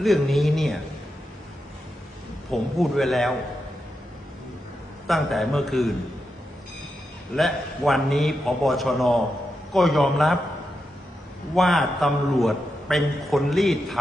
เรื่องนี้เนี่ย ผมพูดไว้แล้ว ตั้งแต่เมื่อคืน และวันนี้พบชน ก็ยอมรับว่าตำรวจเป็นคนรีดไถ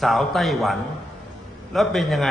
สาวไต้หวัน แล้วเป็นยังไง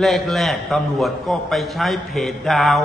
แรกๆตำรวจก็ไปใช้เพจดาว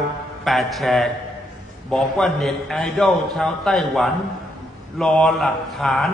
แปดแฉก บอกว่าเน็ตไอดอลชาวไต้หวัน รอหลักฐาน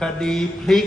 คดีพลิก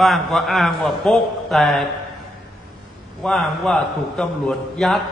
บ้างก็อ้างว่าปกแตก ว่างว่าถูกตำรวจยัด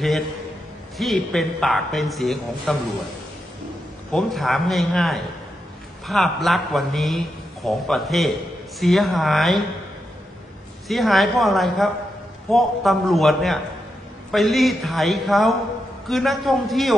เหตุที่เป็นปากเป็นเสียงของตำรวจ ผมถามง่ายๆ ภาพลักษณ์วันนี้ของประเทศ เสียหาย เสียหายเพราะอะไรครับ เพราะตำรวจเนี่ย ไปรีดไถเขา คือนักท่องเที่ยว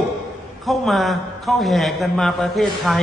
เข้ามา เขาแห่กันมาประเทศไทย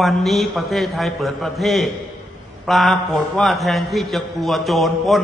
วันนี้ประเทศไทยเปิดประเทศ ปรากฏว่าแทนที่จะกลัวโจรปล้น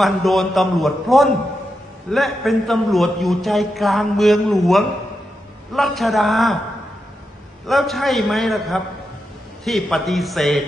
มันโดนตำรวจปล้น และเป็นตำรวจอยู่ใจกลางเมืองหลวง รัชดา แล้วใช่ไหมล่ะครับ ที่ปฏิเสธ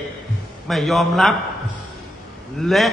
ไม่ยอมรับ และ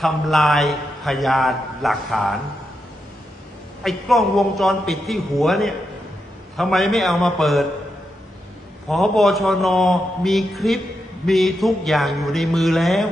ทำลายพยานหลักฐานไอ้กล้องวงจรปิดที่หัวเนี่ย ทำไมไม่เอามาเปิดพอบชนมีคลิปมีทุกอย่างอยู่ในมือแล้ว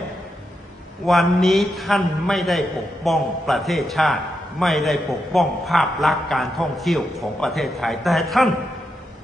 วันนี้ท่านไม่ได้ปกป้องประเทศชาติ ไม่ได้ปกป้องภาพลักษณ์การท่องเที่ยวของประเทศไทย แต่ท่าน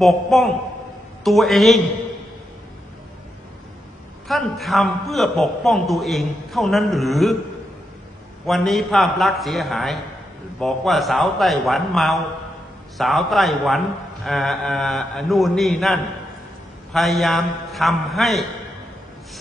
ปกป้องตัวเอง ท่านทำเพื่อปกป้องตัวเองเท่านั้นหรือ วันนี้ภาพลักษณ์เสียหาย บอกว่าสาวไต้หวันเมา สาวไต้หวันนู่นนี่นั่น พยายามทำให้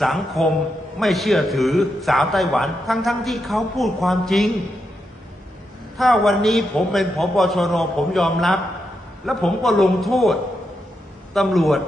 สังคมไม่เชื่อถือสาวไต้หวัน ทั้งๆทที่เขาพูดความจริง ถ้าวันนี้ผมเป็นผบชนผมยอมรับ และผมก็ลงโทษตำรวจ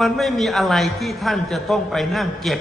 มันไม่มีอะไรที่ท่านจะต้องไปนั่งเก็บ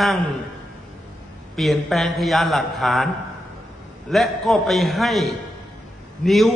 นั่งเปลี่ยนแปลงพยานหลักฐาน และก็ไปให้นิ้ว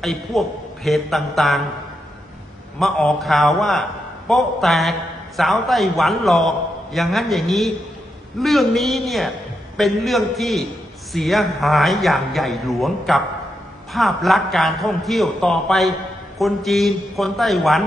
ไอ้พวกเพจต่างๆ มาออกข่าวว่าโป๊ะแตกสาวไต้หวันหลอกอย่างนั้นอย่างนี้ เรื่องนี้เนี่ยเป็นเรื่องที่เสียหายอย่างใหญ่หลวงกับภาพลักษณ์การท่องเที่ยวต่อไป คนจีน คนไต้หวัน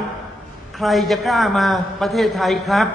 ใครจะกล้ามาประเทศไทยครับ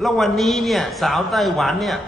แล้ววันนี้เนี่ยสาวไต้หวันเนี่ย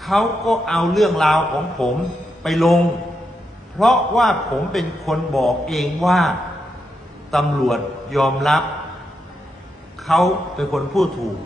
เขาก็เอาเรื่องราวของผมไปลง เพราะว่าผมเป็นคนบอกเองว่าตำรวจยอมรับเขาเป็นคนพูดถูก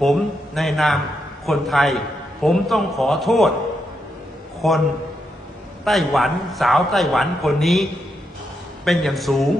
ผมในนามคนไทย ผมต้องขอโทษ คนไต้หวันสาวไต้หวันคนนี้เป็นอย่างสูง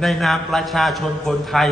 ในนามประชาชนคนไทย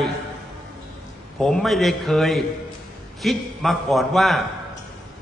ผมไม่ได้เคยคิดมาก่อนว่า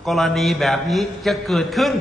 กรณีแบบนี้จะเกิดขึ้น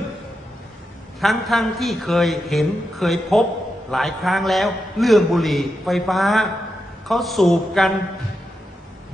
ทั้งทั้งที่เคยเห็นเคยพบหลายครั้งแล้ว เรื่องบุหรี่ไฟฟ้าเขาสูบกัน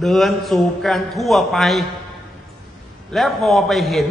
เดินสูบกันทั่วไป แล้วพอไปเห็น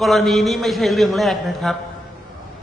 กรณีนี้ไม่ใช่เรื่องแรกนะครับ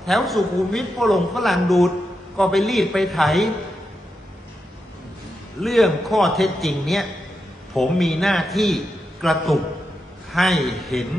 แถวสุขุมวิทฝรั่งฝรั่งดูดก็ไปรีดไปไถ เรื่องข้อเท็จจริงเนี้ยผมมีหน้าที่กระตุกให้เห็น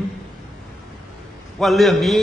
ว่าเรื่องนี้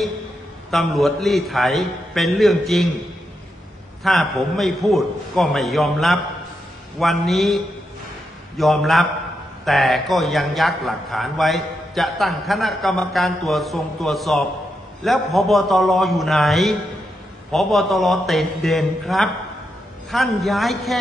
ตำรวจรีดไถเป็นเรื่องจริง ถ้าผมไม่พูดก็ไม่ยอมรับ วันนี้ยอมรับ แต่ก็ยังยักหลักฐานไว้ จะตั้งคณะกรรมการตรวจทรงตรวจสอบ แล้วพบตรออยู่ไหนพบตรเต็ดเด่นครับ ท่านย้ายแค่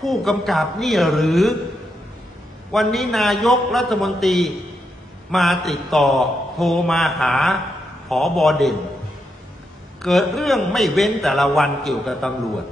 ผู้กำกับนี่หรือ วันนี้นายกรัฐมนตรีมาติดต่อโทรมาหา อบอเด่น เกิดเรื่องไม่เว้นแต่ละวันเกี่ยวกับตำรวจ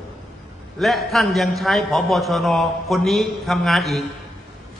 และท่านยังใช้ผอบอชนคนนี้ทำงานอีก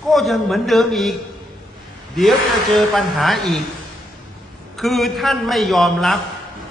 ก็ยังเหมือนเดิมอีก เดี๋ยวจะเจอปัญหาอีก คือท่านไม่ยอมรับ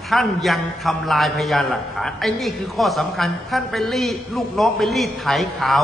ท่านยังทำลายพยานหลักฐาน ไอ้นี่คือข้อสำคัญ ท่านไปรีดลูกน้องไปรีดไถเขา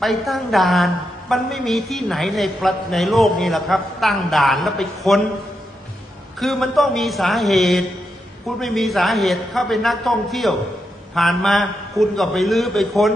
ไปตั้งด่านมันไม่มีที่ไหนในประในโลกนี้แหละครับ ตั้งด่านแล้วไปค้น คือมันต้องมีสาเหตุ คุณไม่มีสาเหตุเข้าเป็นนักท่องเที่ยว ผ่านมาคุณก็ไปลื้อไปค้น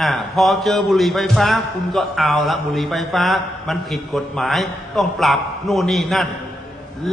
อ่าพอเจอบุหรี่ไฟฟ้า คุณก็เอาละบุหรี่ไฟฟ้า มันผิดกฎหมายต้องปรับนู่นนี่นั่น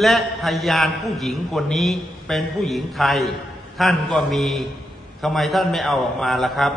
และพยานผู้หญิงคนนี้เป็นผู้หญิงไทย ท่านก็มีทำไมท่านไม่เอาออกมาล่ะครับ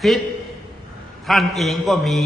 คลิปท่านเองก็มี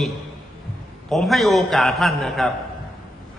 ผมให้โอกาสท่านนะครับ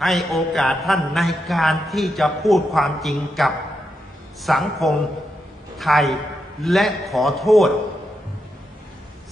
ให้โอกาสท่านในการที่จะพูดความจริงกับสังคมไทยและขอโทษ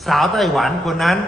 สาวไต้หวันคนนั้น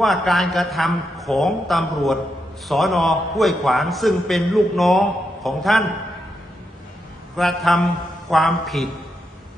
ว่าการกระทำของตำรวจสอนอห้วยขวางซึ่งเป็นลูกน้องของท่าน กระทำความผิด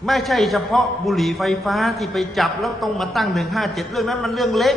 ไม่ใช่เฉพาะบุหรี่ไฟฟ้าที่ไปจับแล้วต้องมาตั้งหนึ่งห้าเจ็ดเรื่องนั้นมันเรื่องเล็ก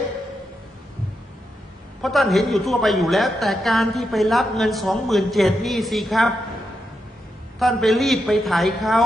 เพราะท่านเห็นอยู่ทั่วไปอยู่แล้ว แต่การที่ไปรับเงินสองหมื่นเจ็ดนี่สิครับ ท่านไปรีดไปถ่ายเขา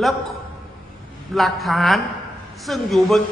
แล้วหลักฐานซึ่งอยู่บน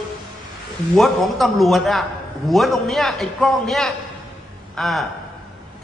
หัวของตำรวจอะหัวตรงเนี้ยไอ้กล้องเนี้ยอ่า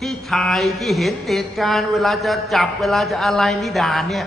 ที่ถ่ายที่เห็นเหตุการณ์เวลาจะจับเวลาจะอะไรนิดานเนี่ย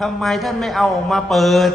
ทำไมท่านไม่เอาออกมาเปิด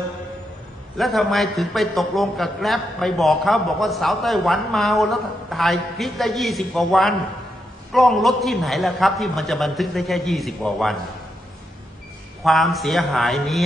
แล้วทำไมถึงไปตกลงกับแกร็บไปบอกเขาบอกว่าสาวไต้หวันเมาแล้วถ่ายคลิปได้ยี่สิบกว่าวัน กล้องรถที่ไหนล่ะครับ ที่มันจะบันทึกได้แค่ยี่สิบกว่าวัน ความเสียหายนี้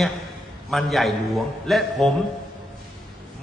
มันใหญ่หลวง และผม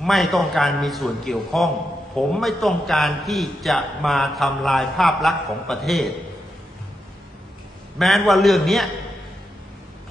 ไม่ต้องการมีส่วนเกี่ยวข้อง ผมไม่ต้องการที่จะมาทำลายภาพลักษณ์ของประเทศ แม้ว่าเรื่องนี้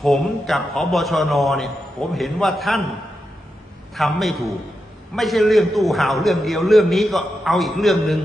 ผมกับพบชนเนี่ยผมเห็นว่าท่าน ทำไม่ถูก ไม่ใช่เรื่องตู้ห่าวเรื่องเดียวเรื่องนี้ก็เอาอีกเรื่องหนึ่ง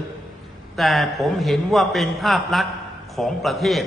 แต่ผมเห็นว่าเป็นภาพลักษณ์ของประเทศ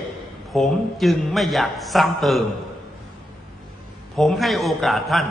ผมจึงไม่อยากซ้ำเติม ผมให้โอกาสท่าน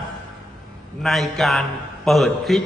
ในการเปิดคลิป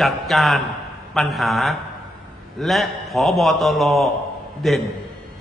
จัดการปัญหา และผอบอตรเด่น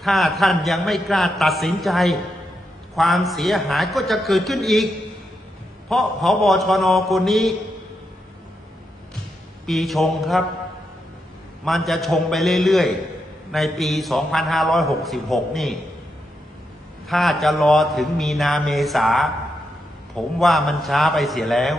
ถ้าท่านยังไม่กล้าตัดสินใจ ความเสียหายก็จะเกิดขึ้นอีก เพราะผบอชนคนนี้ ปีชงครับ มันจะชงไปเรื่อยๆ ในปี 2566 นี่ ถ้าจะรอถึงมีนาเมษา ผมว่ามันช้าไปเสียแล้ว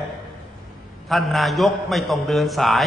ท่านนายกไม่ต้องเดินสาย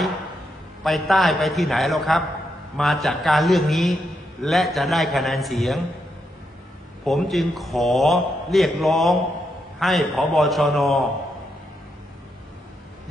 ไปใต้ไปที่ไหนแล้วครับ มาจากการเรื่องนี้และจะได้คะแนนเสียง ผมจึงขอเรียกร้อง ให้ผบชน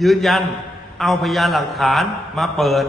ยืนยันเอาพยานหลักฐานมาเปิด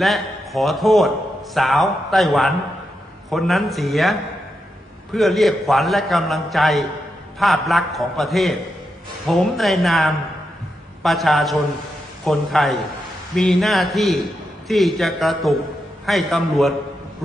และขอโทษสาวไต้หวัน คนนั้นเสีย เพื่อเรียกขวัญและกำลังใจภาพลักษณ์ของประเทศ ผมในนามประชาชนคนไทย มีหน้าที่ที่จะกระตุกให้ตำรวจ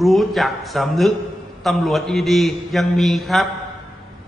รู้จักสำนึกตำรวจดีๆยังมีครับ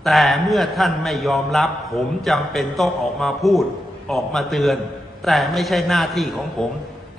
แต่เมื่อท่านไม่ยอมรับ ผมจำเป็นต้องออกมาพูดออกมาเตือน แต่ไม่ใช่หน้าที่ของผม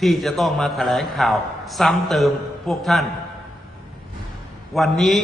ที่จะต้องมาแถลงข่าว ซ้ำเติมพวกท่าน วันนี้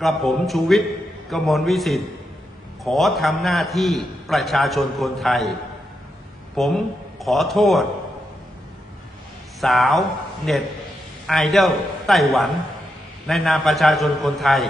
กระผมชูวิทย์กมลวิสิทธิ์ ขอทำหน้าที่ประชาชนคนไทย ผมขอโทษ สาวเน็ตไอดอลไต้หวัน ในนามประชาชนคนไทย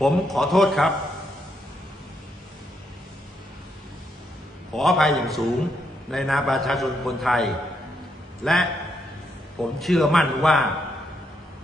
ผมขอโทษครับ ขออภัยอย่างสูงในนามประชาชนคนไทย และผมเชื่อมั่นว่า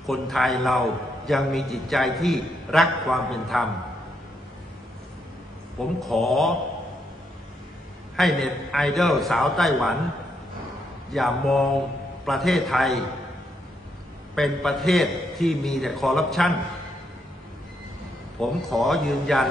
คนไทยเรายังมีจิตใจที่รักความเป็นธรรม ผมขอให้เน็ตไอดอลสาวไต้หวัน อย่ามองประเทศไทย เป็นประเทศที่มีแต่คอร์รัปชัน ผมขอยืนยัน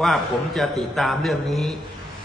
ว่าผมจะติดตามเรื่องนี้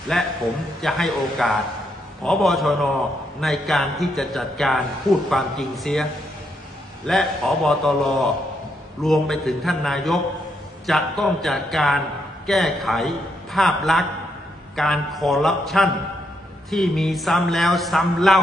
และผมจะให้โอกาสผบชนในการที่จะจัดการพูดความจริงเสีย และผบตรรวมไปถึงท่านนายก จะต้องจัดการแก้ไขภาพลักษณ์ การคอร์รัปชันที่มีซ้ำแล้วซ้ำเล่า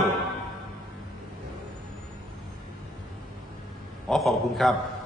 ขอขอบคุณครับ